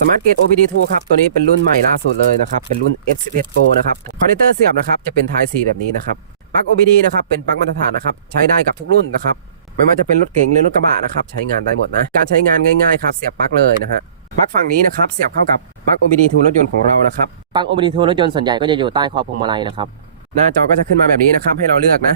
Smart Gate OBD2 ครับ ตัวนี้เป็นรุ่นใหม่ล่าสุดเลยนะครับ เป็นรุ่น F11 Pro นะครับคอนเนคเตอร์เสียบนะครับ จะเป็น Type C แบบนี้นะครับ ปลั๊ก OBD นะครับ เป็นปลั๊กมาตรฐานนะครับ ใช้ได้กับทุกรุ่นนะครับ ไม่ว่าจะเป็นรถเก๋งหรือรถกระบะนะครับ ใช้งานได้หมดนะ การใช้งานง่ายๆครับ เสียบปลั๊กเลยนะฮะ ปลั๊กฝั่งนี้นะครับ เสียบเข้ากับปลั๊ก OBD2 รถยนต์ของเรานะครับ ปลั๊ก OBD2 รถยนต์ส่วนใหญ่ก็จะอยู่ใต้คอพวงมาลัยนะครับ หน้าจอก็จะขึ้นมาแบบนี้นะครับ ให้เราเลือกนะ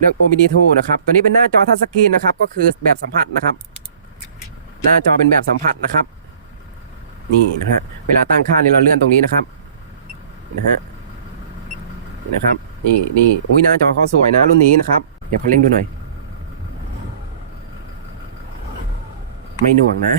เลือก OBD2 นะครับ ตัวนี้เป็นหน้าจอทัชสกรีนนะครับ ก็คือแบบสัมผัสนะครับ หน้าจอเป็นแบบสัมผัสนะครับ นี่นะฮะเวลาตั้งค่านี่เราเลื่อนตรงนี้นะครับนะฮะนะครับ นี่นี่อุ้ยหน้าจอเขาสวยนะรุ่นนี้นะครับเดี๋ยวเขาเร่งดูหน่อย ไม่หน่วงนะ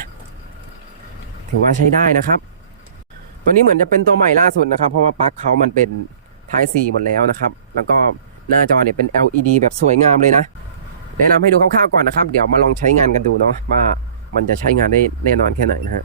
ถือว่าใช้ได้นะครับ ตัวนี้เหมือนจะเป็นตัวใหม่ล่าสุดนะครับ เพราะว่าปลั๊กเขามันเป็น Type C หมดแล้วนะครับ แล้วก็หน้าจอเนี่ยเป็น LED แบบสวยงามเลยนะ แนะนำให้ดูคร่าวๆก่อนนะครับ เดี๋ยวมาลองใช้งานกันดูเนาะว่ามันจะใช้งานได้แน่นอนแค่ไหนนะฮะ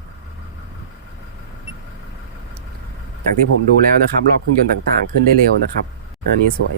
จากที่ผมดูแล้วนะครับ รอบเครื่องยนต์ต่างๆ ขึ้นได้เร็วนะครับ อันนี้สวย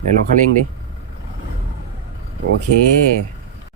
เดี๋ยวลองคันเร่งดิ โอเค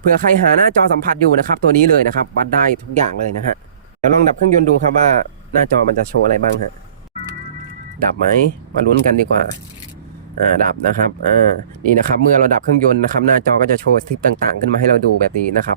เผื่อใครหาหน้าจอสัมผัสอยู่นะครับ ตัวนี้เลยนะครับ วัดได้ทุกอย่างเลยนะฮะ เดี๋ยวลองดับเครื่องยนต์ดูครับว่าหน้าจอมันจะโชว์อะไรบ้างฮะ ดับไหม มาลุ้นกันดีกว่า อ่า ดับนะครับ อ่า นี่นะครับ เมื่อเราดับเครื่องยนต์นะครับ หน้าจอก็จะโชว์สลิปต่าง ๆ ขึ้นมาให้เราดูแบบนี้นะครับ